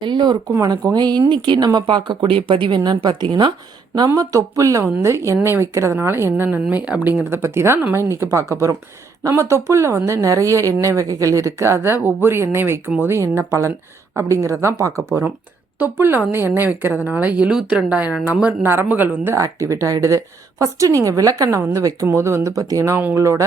எல்லோருக்கும் வணக்கங்க. இன்றைக்கி நம்ம பார்க்கக்கூடிய பதிவு என்னன்னு பார்த்தீங்கன்னா நம்ம தொப்புளில் வந்து எண்ணெய் வைக்கிறதுனால என்ன நன்மை அப்படிங்கிறத பற்றி தான் நம்ம இன்றைக்கி பார்க்க போகிறோம் நம்ம தொப்புளில் வந்து நிறைய எண்ணெய் வகைகள் இருக்குது அதை ஒவ்வொரு எண்ணெய் வைக்கும் போது என்ன பலன் அப்படிங்கிறதான் பார்க்க போகிறோம் தொப்புளில் வந்து எண்ணெய் வைக்கிறதுனால எழுபத்தி ரெண்டாயிரம் நம்ம நரம்புகள் வந்து ஆக்டிவேட் ஆகிடுது ஃபஸ்ட்டு நீங்கள் விளக்கெண்ணெய் வந்து வைக்கும்போது வந்து பார்த்திங்கன்னா உங்களோட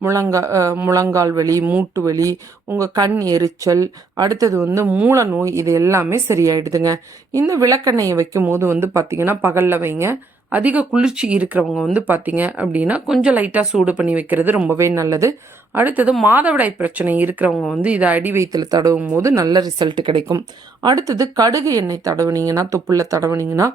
முழங்கா முழங்கால் வலி மூட்டு வலி உங்கள் கண் எரிச்சல் அடுத்தது வந்து மூல நோய் இது எல்லாமே சரியாயிடுதுங்க. இந்த விளக்கெண்ணெயை வைக்கும்போது வந்து பார்த்திங்கன்னா பகலில் வைங்க அதிக குளிர்ச்சி இருக்கிறவங்க வந்து பார்த்தீங்க அப்படின்னா கொஞ்சம் லைட்டாக சூடு பண்ணி வைக்கிறது ரொம்பவே நல்லது. அடுத்தது மாதவிடாய் பிரச்சனை இருக்கிறவங்க வந்து இதை அடி வயிற்றில் தடவும் போது நல்ல ரிசல்ட் கிடைக்கும். அடுத்தது கடுகு எண்ணெய் தடவுனீங்கன்னா தொப்புளில் தடவுனீங்கன்னா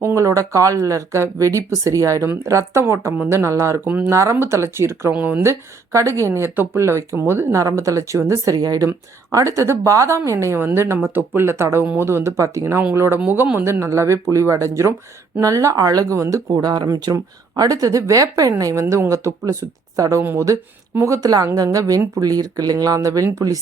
உங்களோட காலில் இருக்க வெடிப்பு சரியாயிடும். ரத்த ஓட்டம் வந்து நல்லா இருக்கும். நரம்பு தளர்ச்சி இருக்கிறவங்க வந்து கடுகு எண்ணெயை தொப்புளில் வைக்கும்போது நரம்பு தளர்ச்சி வந்து சரியாயிடும். அடுத்தது பாதாம் எண்ணெயை வந்து நம்ம தொப்புளில் தடவும் போது வந்து பார்த்திங்கன்னா உங்களோட முகம் வந்து நல்லாவே புளிவடைஞ்சிரும் நல்ல அழகு வந்து കൂടാ ആരംഭിച്ചിരും அடுத்தது வேப்ப எண்ணெய் வந்து உங்கள் துப்பில் சுற்றி தடவும் போது முகத்தில் அங்கங்கே வெண்புள்ளி இருக்கு இல்லைங்களா? அந்த வெண்புள்ளி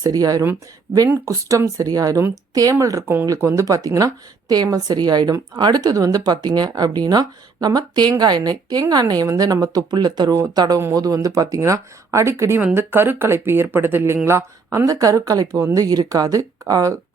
சரியாயிடும் வெண் குஷ்டம் சரியாயிடும் தேமல் இருக்கவங்களுக்கு வந்து பார்த்திங்கன்னா தேமல் சரியாயிடும். அடுத்தது வந்து பார்த்திங்க அப்படின்னா நம்ம தேங்காய் எண்ணெய். தேங்காய் எண்ணெயை வந்து நம்ம தொப்புளில் தருவோம் தடவும் போது வந்து பார்த்திங்கன்னா அடிக்கடி வந்து கருக்கலைப்பு ஏற்படுது இல்லைங்களா? அந்த கருக்கலைப்பு வந்து இருக்காது.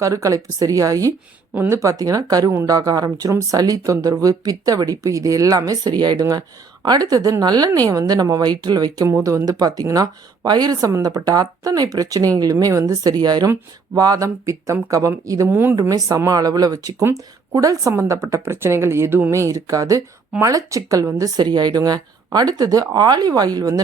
கருக்கலைப்பு சரியாகி வந்து பார்த்திங்கன்னா கரு உண்டாக ஆரம்பிச்சிடும் சளி தொந்தரவு பித்த வெடிப்பு இது எல்லாமே சரியாயிடுங்க. அடுத்தது நல்லெண்ணெயை வந்து நம்ம வயிற்றில் வைக்கும்போது வந்து பார்த்திங்கன்னா வயிறு சம்மந்தப்பட்ட அத்தனை பிரச்சனைகளுமே வந்து சரியாயிரும். வாதம் பித்தம் கபம் இது மூன்றுமே சம அளவில் வச்சுக்கும். குடல் சம்மந்தப்பட்ட பிரச்சனைகள் எதுவுமே இருக்காது. மலச்சிக்கல் வந்து சரியாயிடுங்க. அடுத்தது ஆலிவ் ஆயில் வந்து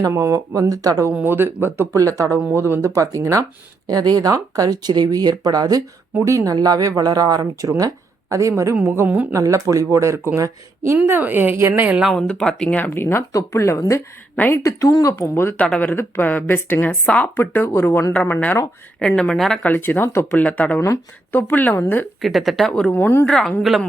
நம்ம வ- வந்து தடவும் போது தொப்புள்ள தடவும் போது வந்து பார்த்திங்கன்னா அதே தான் கருச்சிதைவு ஏற்படாது. முடி நல்லாவே வளர ஆரம்பிச்சிருங்க. அதே மாதிரி முகமும் நல்ல பொலிவோடு இருக்குங்க. இந்த எ- எண்ணெய் எல்லாம் வந்து பார்த்தீங்க அப்படின்னா தொப்புளில் வந்து நைட்டு தூங்க போகும்போது தடவுறது ப பெஸ்ட்டுங்க சாப்பிட்டு ஒரு ஒன்றரை மணி நேரம் ரெண்டு மணி நேரம் கழித்து தான் தொப்புளில் தடவணும். தொப்புளில் வந்து கிட்டத்தட்ட ஒரு ஒன்றரை அங்குலம்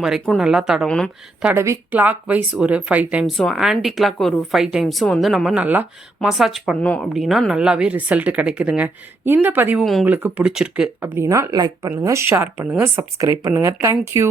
வரைக்கும் நல்லா தடவணும். தடவி கிளாக் வைஸ் ஒரு ஃபைவ் டைம்ஸும் ஆன்டி கிளாக் ஒரு ஃபைவ் டைம்ஸும் வந்து நம்ம நல்லா மசாஜ் பண்ணோம் அப்படின்னா நல்லாவே ரிசல்ட் கிடைக்குதுங்க. இந்த பதிவு உங்களுக்கு பிடிச்சிருக்கு அப்படின்னா லைக் பண்ணுங்கள் ஷேர் பண்ணுங்கள் சப்ஸ்கிரைப் பண்ணுங்கள் தேங்க்யூ